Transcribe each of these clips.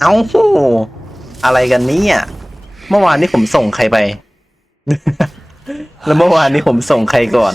เอ้าอะไรกันเนี่ยเมื่อวานนี้ผมส่งใครไป แล้วเมื่อวานนี้ผมส่งใครก่อน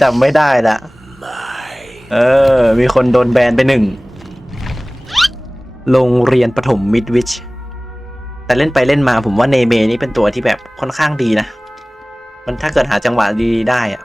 จำไม่ได้ละ เออ มีคนโดนแบนไปหนึ่ง โรงเรียนประถมมิดวิช แต่เล่นไปเล่นมาผมว่าเนเมนี่เป็นตัวที่แบบค่อนข้างดีนะ มันถ้าเกิดหาจังหวะดีได้อะ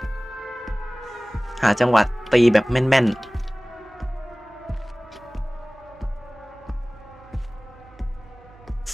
หาจังหวะตีแบบแม่นๆ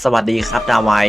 สวัสดีครับดาไว้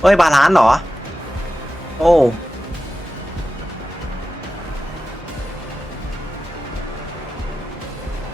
เฮ้ย บาลานเหรอ โอ้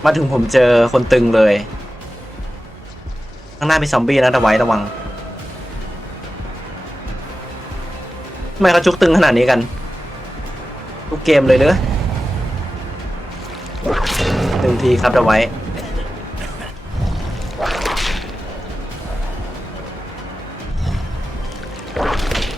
มาถึงผมเจอคนตึงเลย ข้างหน้ามีซอมบี้นะดาไว้ระวังทำไมเขาจุกตึงขนาดนี้กัน ทุกเกมเลยเนอะหนึ่งทีครับดาไว้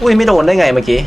อุ้ยไม่โดนได้ไงเมื่อกี้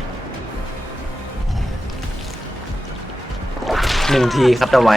หนึ่งทีครับดาไว้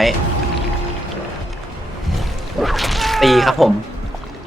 ตีครับผม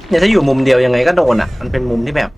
เนี่ยถ้าอยู่มุมเดียวยังไงก็โดนอะ มันเป็นมุมที่แบบ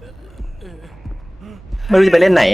ไม่รู้จะไปเล่นไหน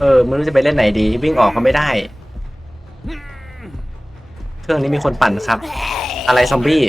เออไม่รู้จะไปเล่นไหนดี วิ่งออกก็ไม่ได้ เครื่องนี้มีคนปั่นครับ อะไรซอมบี้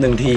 หนึ่งที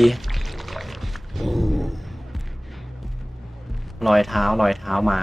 รอยเท้ารอยเท้ามา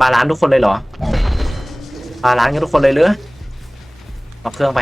บาลานทุกคนเลยเหรอ บาลานกันทุกคนเลยเหรือเอาเครื่องไป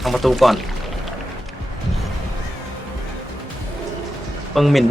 ทางประตูก่อนเฟิงหมิน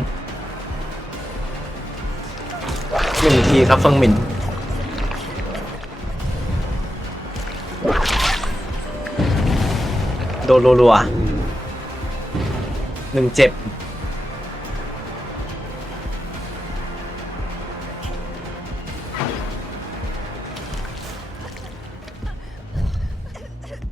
หนึ่งทีครับเฟิงหมิน โดนรัวๆหนึ่งเจ็บ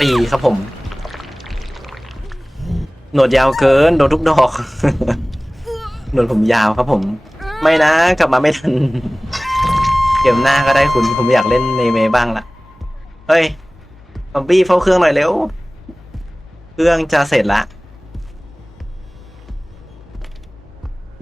ตีครับผม หนวดยาวเกิน โดนทุกดอก หนวดผมยาวครับผม ไม่นะ กลับมาไม่ทัน เกมหน้าก็ได้คุณ ผมอยากเล่นเนเมบ้างละเฮ้ย ซอมบี้เฝ้าเครื่องหน่อยเร็ว เครื่องจะเสร็จละ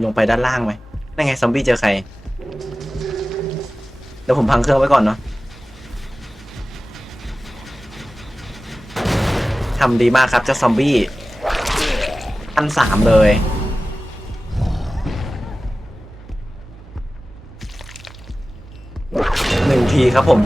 ลงไปด้านล่างไหมนั่นไงซอมบี้เจอใคร เดี๋ยวผมพังเครื่องไว้ก่อนเนาะทำดีมากครับเจ้าซอมบี้อันสามเลย หนึ่งทีครับผม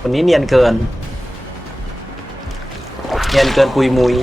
คนนี้เนียนเกิน เนียนเกินปุยมุย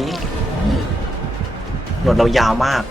หนวดเรายาวมาก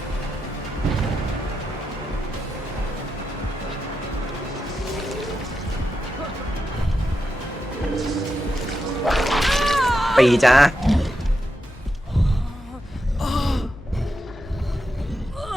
ปีจ้า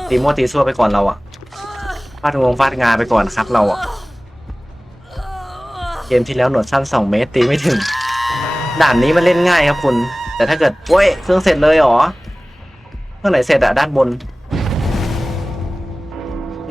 ตีโมตีซั่วไปก่อนเราอะฟาดงวงฟาดงาไปก่อนครับเราอะเกมที่แล้วหนวดสั้นสองเมตรตีไม่ถึง ด่านนี้มันเล่นง่ายครับคุณ แต่ถ้าเกิดโอ้ยเครื่องเสร็จเลยเหรอเครื่องไหนเสร็จอะด้านบน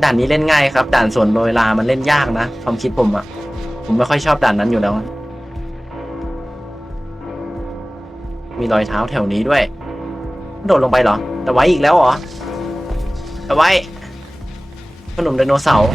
ด่านนี้เล่นง่ายครับ ด่านส่วนโรยลามันเล่นยากนะความคิดผมอะผมไม่ค่อยชอบด่านนั้นอยู่แล้ว มีรอยเท้าแถวนี้ด้วย โดดลงไปเหรอแต่ไว้อีกแล้วเหรอแต่ไว้ขนมไดโนเสาร์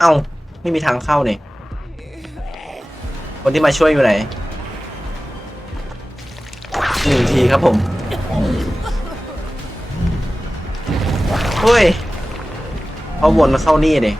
เอา ไม่มีทางเข้าเนี่ยคนที่มาช่วยอยู่ไหนหนึ่งทีครับผมเฮ้ยเอาวนมาเข้านี่เนี่ย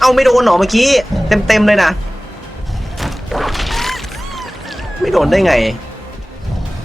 เอาไม่โดนหนอเมื่อกี้เต็มเต็มๆเลยนะ ไม่โดนได้ไง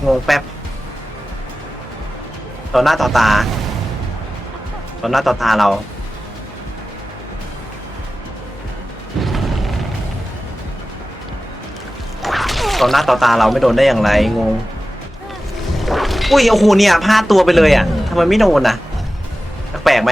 งงแป๊บต่อหน้าต่อตา ต่อหน้าต่อตาเรา ต่อหน้าต่อตาเราไม่โดนได้อย่างไรงงอุ้ยโอ้โหเนี่ยพลาดตัวไปเลยอะทำไมไม่โดนอะแปลกไหม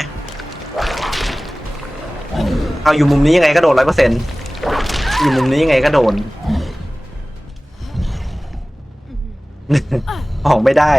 เอาอยู่มุมนี้ยังไงก็โดนร้อยเปอร์เซ็นต์อยู่มุมนี้ยังไงก็โดนออกไม่ได้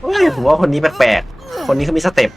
เฮ้ยผมว่าคนนี้แปลกๆคนนี้เขามีสเต็ป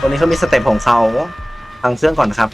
คนนี้เขามีสเต็ปของเขา พังเครื่องก่อนครับ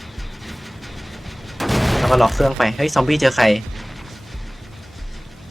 แล้วก็ล็อกเครื่องไป เฮ้ย ซอมบี้เจอใคร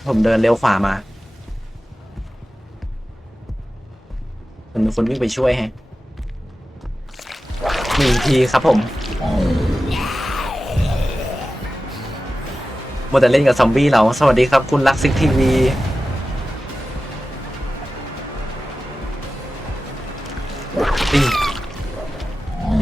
ผมเดินเลี้ยวขวามามันมีคนวิ่งไปช่วยฮะหนึ่งทีครับผมมัวแต่เล่นกับซอมบี้เรา สวัสดีครับคุณลักซิกทีวี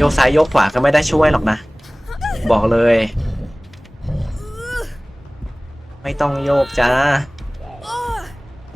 กซ้ายโยกขวาก็ไม่ได้ช่วยหรอกนะ บอกเลย ไม่ต้องโยกจ้า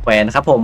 แขวนครับผม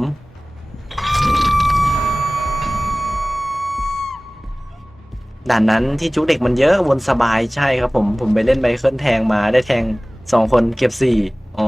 ด่านนั้นที่จุกเด็กมันเยอะวนสบายใช่ครับผม ผมไปเล่นไบเคิลแทงมาได้แทงสองคนเก็บสี่อ๋อ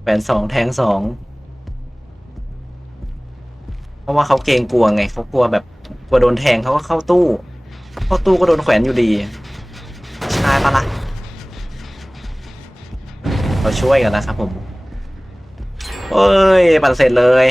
แขวนสองแทงสองเพราะว่าเขาเกรงกลัวไงเขากลัวแบบกลัวโดนแทงเขาก็เข้าตู้ เข้าตู้ก็โดนแขวนอยู่ดีใช่ปะละ่ะเราช่วยกันนะครับผมเอ้ยปั่นเสร็จเลย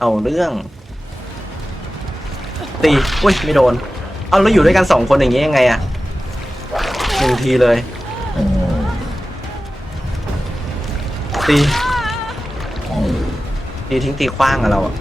เอาเรื่อง ตีอุ้ยไม่โดน เอาแล้วอยู่ด้วยกันสองคนอย่างงี้ยังไงอะหนึ่งทีเลยตีตีทิ้งตีคว้างอะเราอะ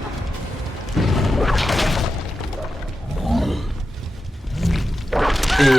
ตี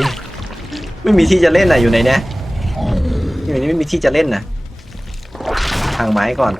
ไม่มีที่จะเล่นอะอยู่ในเนี้ยอยู่ในนี้ไม่มีที่จะเล่นนะทางไม้ก่อน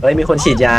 เฮ้ยมีคนฉีดยา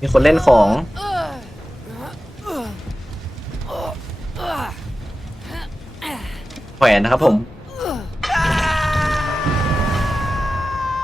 มีคนเล่นของแขวนนะครับผม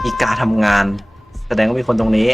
อีกาทำงาน แสดงว่ามีคนตรงนี้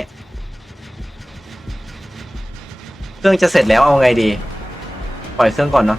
เครื่องจะเสร็จแล้วเอาไงดี ปล่อยเครื่องก่อนเนาะ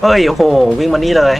เฮ้ยโอ้โหวิ่งมานี่เลย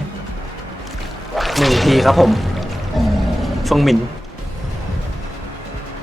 หนึ่งทีครับผมชงหมิน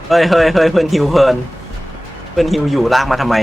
เฮ้ยเฮ้ยเฮ้ยเพื่อนฮิวเพลิน เพื่อนฮิวอยู่ลากมาทำไม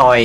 ต่อย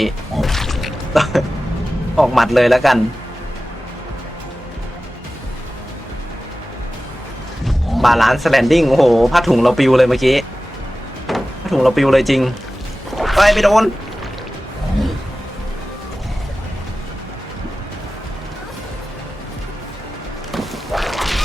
ออกหมัดเลยแล้วกัน บาลานซ์แลนดิ้งโอ้โหผ้าถุงเราปิวเลยเมื่อกี้ผ้าถุงเราปิวเลยจริงไปไปโดน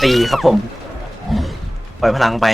ตีครับผม ปล่อยพลังไป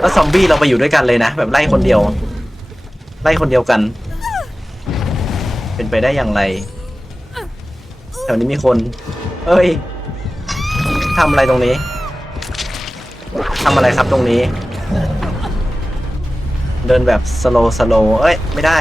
แล้วซอมบี้เราไปอยู่ด้วยกันเลยนะ แบบไล่คนเดียว ไล่คนเดียวกัน เป็นไปได้อย่างไร แถวนี้มีคน เอ้ยทำอะไรตรงนี้ ทำอะไรครับตรงนี้ เดินแบบสโลสโลเอ้ย ไม่ได้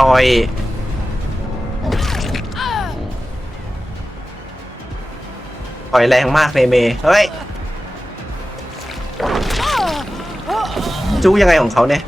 ต่อย ต่อยแรงมากเมเมเฮ้ย จู้ยังไงของเขาเนี่ย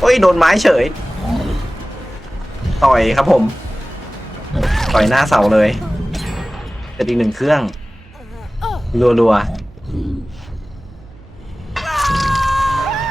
โอ้ย โดนไม้เฉย ต่อยครับผม ต่อยหน้าเสาเลยเสร็จอีกหนึ่งเครื่อง รัวๆ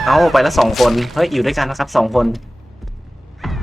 เอาไปแล้วสองคน เฮ้ย อยู่ด้วยกันนะครับสองคน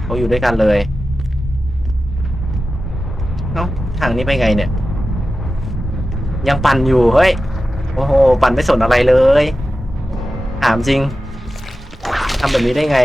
เขาอยู่ด้วยกันเลย เอ้าทางนี้ไปไงเนี่ย ยังปั่นอยู่ เฮ้ย โอ้โห ปั่นไม่สนอะไรเลย ถามจริงทำแบบนี้ได้ไง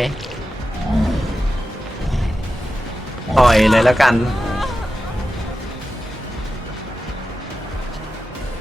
ต่อยเลยแล้วกัน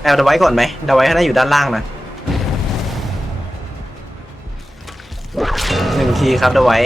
แอลเดาไว้ก่อนไหมเดาไว้ให้ได้อยู่ด้านล่างนะหนึ่งทีครับเดาไว้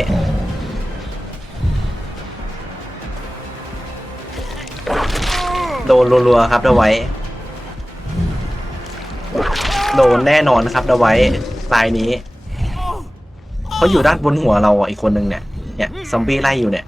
โดนรัวๆครับเดาไว้โดนแน่นอนครับเดาไว้ลายนี้เขาอยู่ด้านบนหัวเราอะอีกคนนึงเนี่ยเนี่ยซอมบี้ไล่อยู่เนี่ย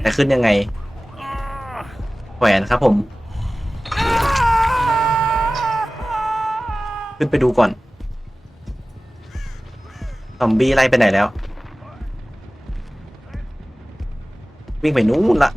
แต่ขึ้นยังไง แขวนครับผม ขึ้นไปดูก่อนซอมบี้ไล่ไปไหนแล้ว วิ่งไปนู้นละ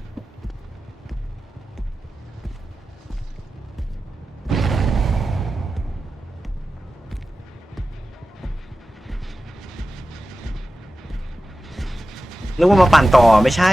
นึกว่ามาปั่นต่อไม่ใช่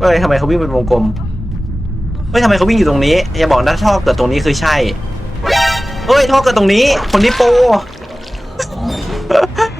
เอ้ยทำไมเขาวิ่งเป็นวงกลมเฮ้ยทำไมเขาวิ่งอยู่ตรงนี้อย่าบอกนะท่อเกิดตรงนี้คือใช่เฮ้ยท่อเกิดตรงนี้ คนที่โป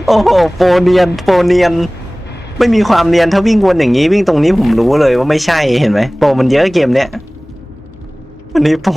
โอ้โหโปเนียนโปเนียน ไม่มีความเนียนถ้าวิ่งวนอย่างนี้วิ่งตรงนี้ผมรู้เลยว่าไม่ใช่เห็นไหมโปมันเยอะเกมเนี้ยวันนี้โป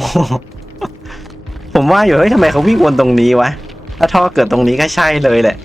ผมว่าอยู่เฮ้ยทำไมเขาวิ่งวนตรงนี้วะถ้าท่อเกิดตรงนี้ก็ใช่เลยแหละ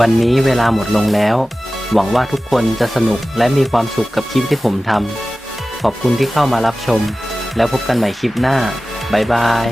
วันนี้เวลาหมดลงแล้ว หวังว่าทุกคนจะสนุกและมีความสุขกับคลิปที่ผมทำขอบคุณที่เข้ามารับชม แล้วพบกันใหม่คลิปหน้า บ๊ายบาย